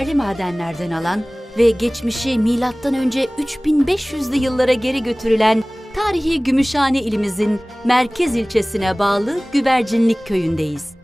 değerli madenlerden alan ve geçmişi milattan önce 3500'lü yıllara geri götürülen tarihi Gümüşhane ilimizin merkez ilçesine bağlı Güvercinlik köyündeyiz.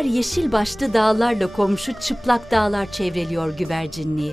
Yer yeşil başlı dağlarla komşu çıplak dağlar çevreliyor güvercinliği.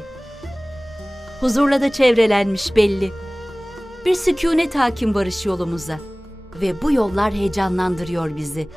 Huzurla da çevrelenmiş belli. Bir sükunet hakim varış yolumuza. Ve bu yollar heyecanlandırıyor bizi.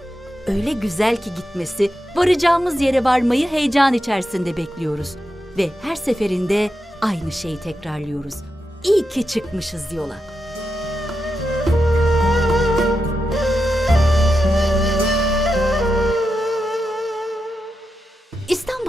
Öyle güzel ki gitmesi, varacağımız yere varmayı heyecan içerisinde bekliyoruz. Ve her seferinde aynı şeyi tekrarlıyoruz. İyi ki çıkmışız yola.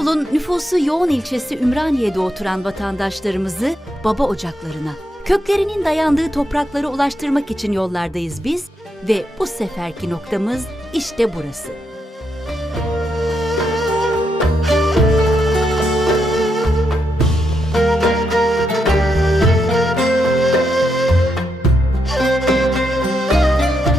İstanbul'un nüfusu yoğun ilçesi Ümraniye'de oturan vatandaşlarımızı baba ocaklarına, köklerinin dayandığı topraklara ulaştırmak için yollardayız biz ve bu seferki noktamız işte burası.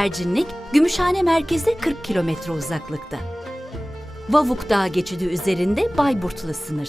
Güvercinlik, Gümüşhane merkeze 40 kilometre uzaklıkta. Vavuk Dağı geçidi üzerinde Bayburt'la sınır.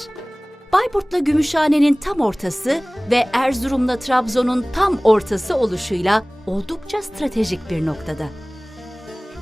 Bayburt'la Gümüşhane'nin tam ortası ve Erzurum'la Trabzon'un tam ortası oluşuyla oldukça stratejik bir noktada.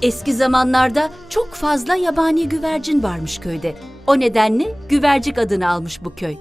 Eski zamanlarda çok fazla yabani güvercin varmış köyde. O nedenle Güvercik adını almış bu köy.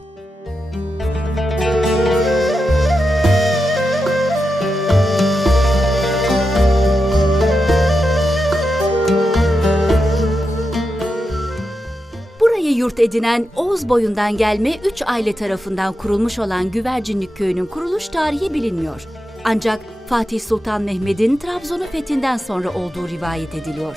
Yurt edinen Oğuz boyundan gelme 3 aile tarafından kurulmuş olan Güvercinlik Köyü'nün kuruluş tarihi bilinmiyor. Ancak Fatih Sultan Mehmet'in Trabzon'u fethinden sonra olduğu rivayet ediliyor.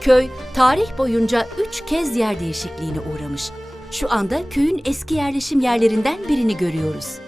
Köy tarih boyunca 3 kez yer değişikliğine uğramış. Şu anda köyün eski yerleşim yerlerinden birini görüyoruz.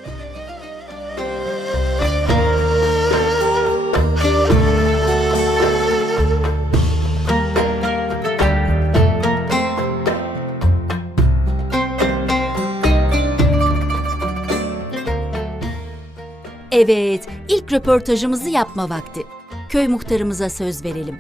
Evet, ilk röportajımızı yapma vakti. Köy muhtarımıza söz verelim.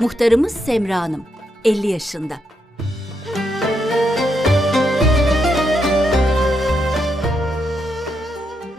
Muhtarımız Semra Hanım, 50 yaşında.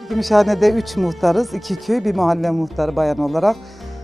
Gümüşhane'de üç muhtarız, iki köy, bir mahalle muhtarı bayan olarak.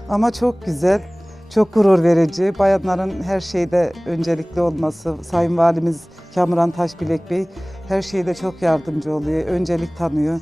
Ama çok güzel, çok gurur verici. Bayanların her şeyde öncelikli olması, Sayın Valimiz Kamuran Taşbilek Bey her şeyde çok yardımcı oluyor, öncelik tanıyor.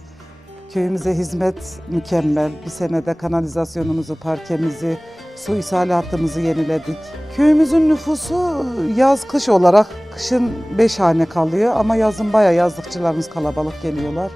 Köyümüze hizmet mükemmel. Bir senede kanalizasyonumuzu, parkemizi, su ishali hattımızı yeniledik. Köyümüzün nüfusu yaz-kış olarak kışın 5 hane kalıyor ama yazın bayağı yazlıkçılarımız kalabalık geliyorlar.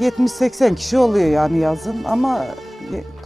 70-80 kişi oluyor yani yazın ama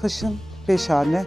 kışın 5 hane.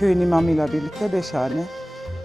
Köyün imamıyla birlikte 5 hane.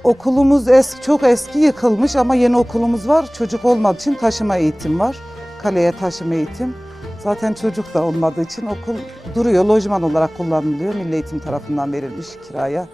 Okulumuz eski, çok eski yıkılmış ama yeni okulumuz var. Çocuk olmadığı için taşıma eğitim var. Kaleye taşıma eğitim. Zaten çocuk da olmadığı için okul duruyor, lojman olarak kullanılıyor. Milli Eğitim tarafından verilmiş kiraya.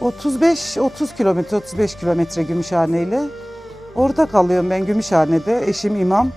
35-30 kilometre, 35 kilometre Gümüşhane ile. Orada kalıyorum ben Gümüşhane'de. Eşim imam.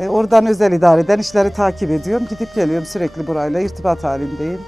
E, oradan özel idareden işleri takip ediyorum. Gidip geliyorum sürekli burayla irtibat halindeyim.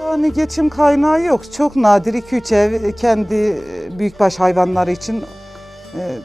Yani geçim kaynağı yok. Çok nadir 2-3 ev kendi e, büyükbaş hayvanları için e,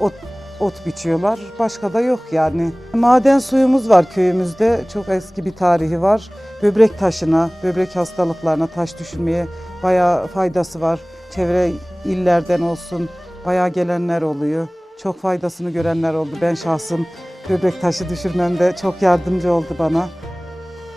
ot, ot biçiyorlar. Başka da yok yani. Maden suyumuz var köyümüzde. Çok eski bir tarihi var. Böbrek taşına, böbrek hastalıklarına taş düşürmeye bayağı faydası var. Çevre illerden olsun bayağı gelenler oluyor. Çok faydasını görenler oldu. Ben şahsım böbrek taşı düşürmemde çok yardımcı oldu bana.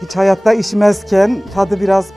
Hiç hayatta içmezken tadı biraz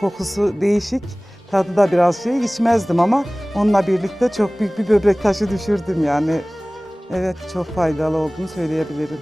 kokusu değişik. Tadı da biraz şey içmezdim ama onunla birlikte çok büyük bir böbrek taşı düşürdüm yani. Evet çok faydalı olduğunu söyleyebilirim.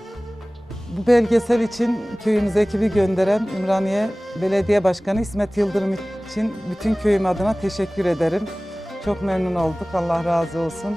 Bu belgesel için köyümüze ekibi gönderen Ümraniye Belediye Başkanı İsmet Yıldırım için bütün köyüm adına teşekkür ederim. Çok memnun olduk. Allah razı olsun.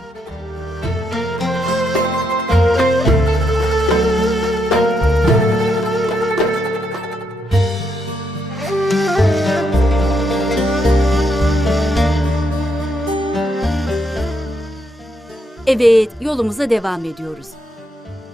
Evet, yolumuza devam ediyoruz.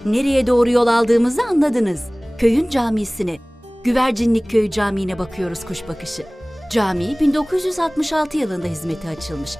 Nereye doğru yol aldığımızı anladınız. Köyün camisine, Güvercinlik Köyü Camii'ne bakıyoruz kuş bakışı. Cami 1966 yılında hizmete açılmış.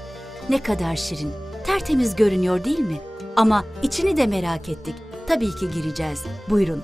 Ne kadar şirin, tertemiz görünüyor değil mi? Ama içini de merak ettik. Tabii ki gireceğiz. Buyurun.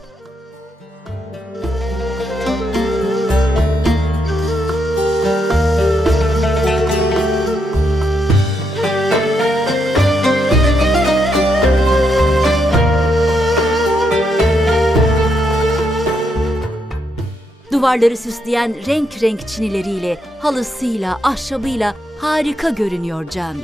Duvarları süsleyen renk renk çinileriyle, halısıyla, ahşabıyla harika görünüyor cami.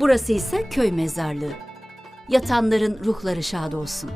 Burası ise köy mezarlığı. Yatanların ruhları şad olsun.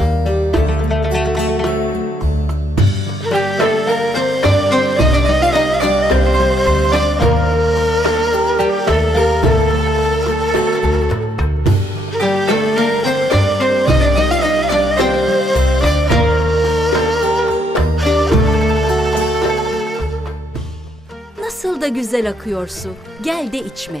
Güzel akıyor su. Gel de içme.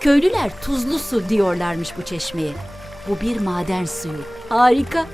Köylüler tuzlu su diyorlarmış bu çeşmeye. Bu bir maden suyu. Harika.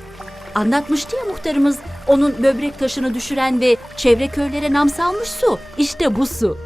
Anlatmıştı ya muhtarımız onun böbrek taşını düşüren ve çevre köylere nam salmış su. İşte bu su.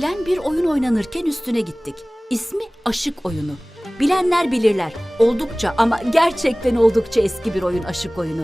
Sevilen bir oyun oynanırken üstüne gittik. İsmi Aşık Oyunu. Bilenler bilirler. Oldukça ama gerçekten oldukça eski bir oyun aşık oyunu.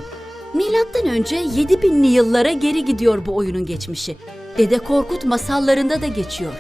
Milattan önce 7000'li yıllara geri gidiyor bu oyunun geçmişi. Dede Korkut masallarında da geçiyor.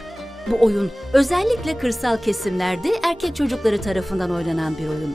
Bu oyun özellikle kırsal kesimlerde erkek çocukları tarafından oynanan bir oyun.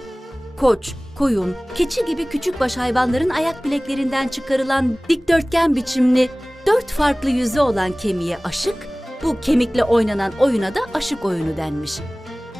Koç, koyun, keçi gibi küçükbaş hayvanların ayak bileklerinden çıkarılan dikdörtgen biçimli dört farklı yüzü olan kemiğe aşık, bu kemikle oynanan oyuna da aşık oyunu denmiş.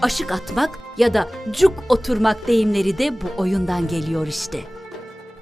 Aşık atmak ya da cuk oturmak deyimleri de bu oyundan geliyor işte.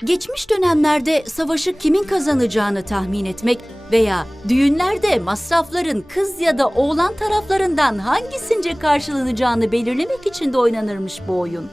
Geçmiş dönemlerde savaşı kimin kazanacağını tahmin etmek veya düğünlerde masrafların kız ya da oğlan taraflarından hangisince karşılanacağını belirlemek için de oynanırmış bu oyun.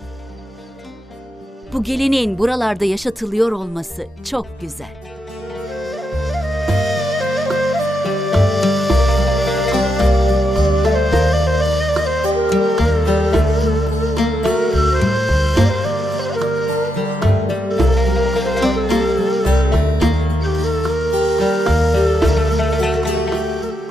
Bu geleneğin buralarda yaşatılıyor olması çok güzel.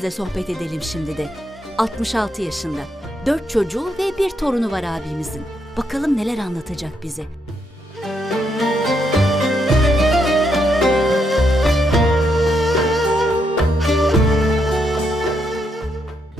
Abimizle sohbet edelim şimdi de. 66 yaşında. Dört çocuğu ve bir torunu var abimizin. Bakalım neler anlatacak bize.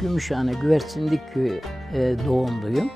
Gümüşhane Güvercinlik Köyü e, doğumluyum.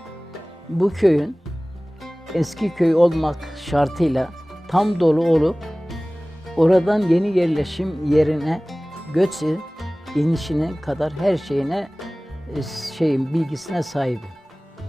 Bu köyün eski köy olmak şartıyla tam dolu olup oradan yeni yerleşim yerine göçü inişine kadar her şeyine e, şeyin bilgisine sahibim.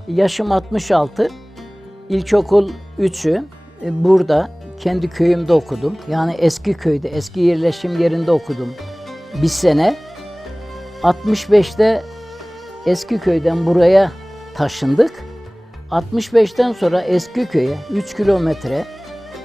Yaşım 66. İlkokul 3'ü e, burada kendi köyümde okudum. Yani eski köyde, eski yerleşim yerinde okudum. Bir sene 65'te eski köyden buraya taşındık. 65'ten sonra eski köye 3 kilometre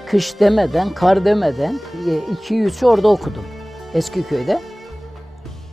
kış demeden, kar demeden 2-3 orada okudum eski köyde.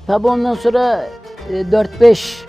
Tabi ondan sonra e, 4-5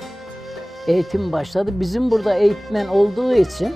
eğitim başladı. Bizim burada eğitmen olduğu için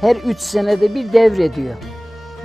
her 3 senede bir devrediyor.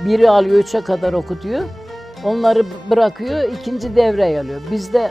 Biri alıyor 3'e kadar okutuyor. Onları bırakıyor, ikinci devreye alıyor. Bizde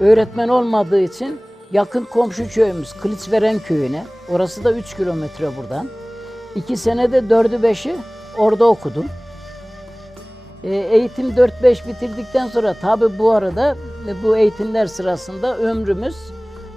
öğretmen olmadığı için yakın komşu köyümüz Kılıçveren köyüne. Orası da 3 kilometre buradan. İki senede dördü beşi orada okudum. E, eğitim 4-5 bitirdikten sonra tabi bu arada e, bu eğitimler sırasında ömrümüz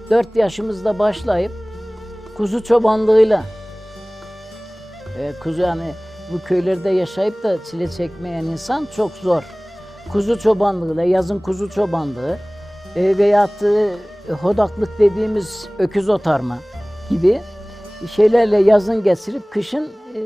4 yaşımızda başlayıp kuzu çobanlığıyla e, kuzu yani bu köylerde yaşayıp da çile çekmeyen insan çok zor. Kuzu çobanlığıyla, yazın kuzu çobanlığı e, veyahut e, hodaklık dediğimiz öküz otarma gibi şeylerle yazın geçirip kışın e,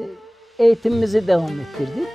eğitimimizi devam ettirdik.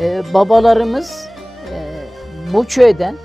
E, babalarımız e, bu köyden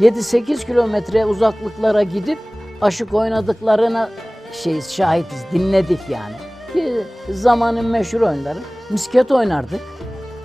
7-8 kilometre uzaklıklara gidip aşık oynadıklarına şey şahitiz, dinledik yani. Ki zamanın meşhur oyunları. Misket oynardık.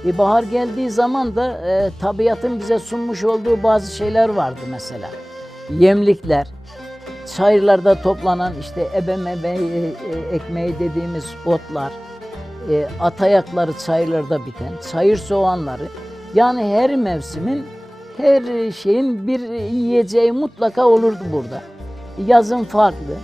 E, bahar geldiği zaman da e, tabiatın bize sunmuş olduğu bazı şeyler vardı mesela. Yemlikler, çayırlarda toplanan işte ebe mebe e, e, ekmeği dediğimiz otlar, e, atayakları çayırlarda biten, çayır soğanları. Yani her mevsimin, her şeyin bir yiyeceği mutlaka olurdu burada. Yazın farklı,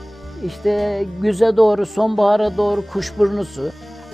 işte güze doğru, sonbahara doğru kuşburnusu,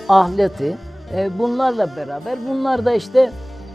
ahleti, e, bunlarla beraber bunlar da işte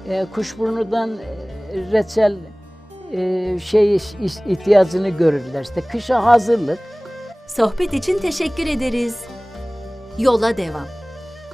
e, kuşburnudan e, reçel e, şey ihtiyacını görürler. İşte kışa hazırlık. Sohbet için teşekkür ederiz. Yola devam.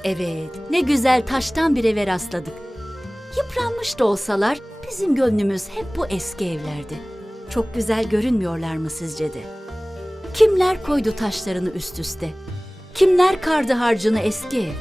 Evet, ne güzel taştan bir eve rastladık. Yıpranmış da olsalar bizim gönlümüz hep bu eski evlerde. Çok güzel görünmüyorlar mı sizce de? Kimler koydu taşlarını üst üste? Kimler kardı harcını eski ev?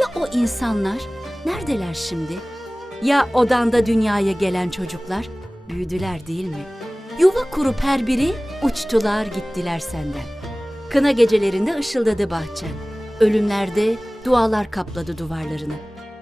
Ya o insanlar? Neredeler şimdi? Ya odanda dünyaya gelen çocuklar? Büyüdüler değil mi? Yuva kurup her biri uçtular gittiler senden. Kına gecelerinde ışıldadı bahçen. Ölümlerde dualar kapladı duvarlarını.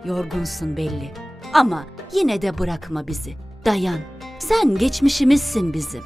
Yorgunsun belli. Ama yine de bırakma bizi. Dayan. Sen geçmişimizsin bizim.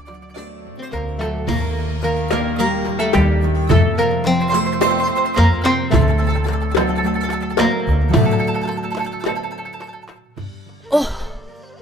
Oh!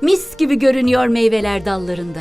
Mis gibi görünüyor meyveler dallarında.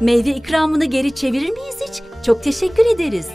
Meyve ikramını geri çevirir miyiz hiç? Çok teşekkür ederiz.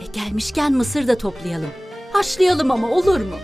E gelmişken mısır da toplayalım. Haşlayalım ama olur mu?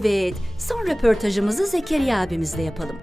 Evet, son röportajımızı Zekeriya abimizle yapalım.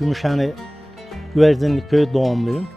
Gümüşhane Güvercinli Köyü doğumluyum.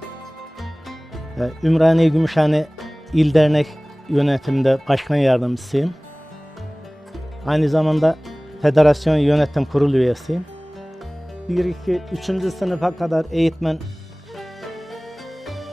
Ee, Ümraniye Gümüşhane İl Dernek yönetiminde başkan yardımcısıyım. Aynı zamanda federasyon yönetim kurulu üyesiyim. 1, 2, 3. sınıfa kadar eğitmen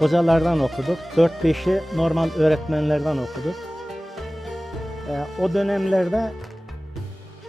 hocalardan okuduk. 4-5'i normal öğretmenlerden okuduk. Ee, o dönemlerde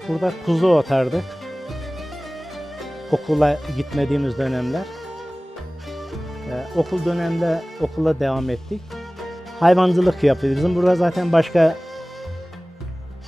burada kuzu otardık okula gitmediğimiz dönemler. Ee, okul dönemde okula devam ettik. Hayvancılık yapıyoruz. Bizim burada zaten başka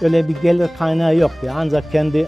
öyle bir gelir kaynağı yok ya. Ancak kendi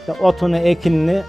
işte otunu, ekinini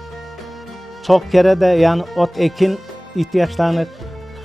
çok kere de yani ot ekin ihtiyaçlarını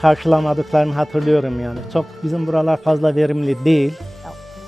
karşılamadıklarını hatırlıyorum yani. Çok bizim buralar fazla verimli değil.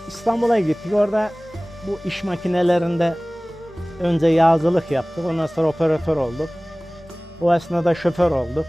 İstanbul'a gittik. Orada bu iş makinelerinde Önce yağcılık yaptık, ondan sonra operatör olduk. O esnada şoför olduk.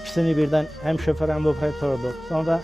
İkisini birden hem şoför hem operatör olduk. Sonra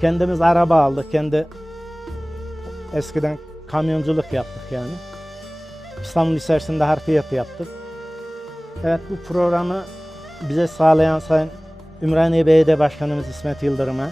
kendimiz araba aldık, kendi eskiden kamyonculuk yaptık yani. İstanbul içerisinde harfiyat yaptık. Evet bu programı bize sağlayan Sayın Ümraniye Belediye Başkanımız İsmet Yıldırım'a,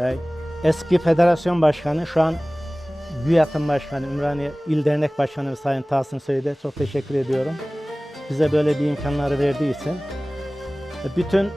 e, eski federasyon başkanı şu an GÜYAT'ın başkanı, Ümraniye İl Dernek Başkanı Sayın Tahsin Söyü'de çok teşekkür ediyorum. Bize böyle bir imkanları verdiği için. E, Bütün e,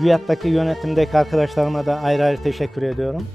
GÜYAT'taki yönetimdeki arkadaşlarıma da ayrı ayrı teşekkür ediyorum.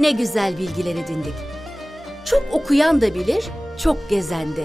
Ne güzel bilgiler edindik. Çok okuyan da bilir, çok gezen de.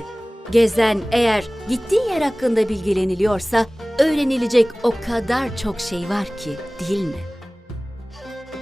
Gezen eğer gittiği yer hakkında bilgileniliyorsa öğrenilecek o kadar çok şey var ki değil mi?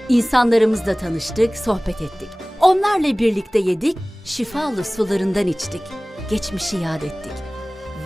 İnsanlarımızla tanıştık, sohbet ettik. Onlarla birlikte yedik, şifalı sularından içtik. Geçmişi yad ettik.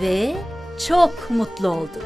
Ve çok mutlu olduk.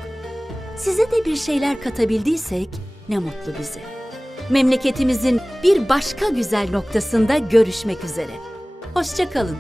Size de bir şeyler katabildiysek ne mutlu bize. Memleketimizin bir başka güzel noktasında görüşmek üzere. Hoşçakalın.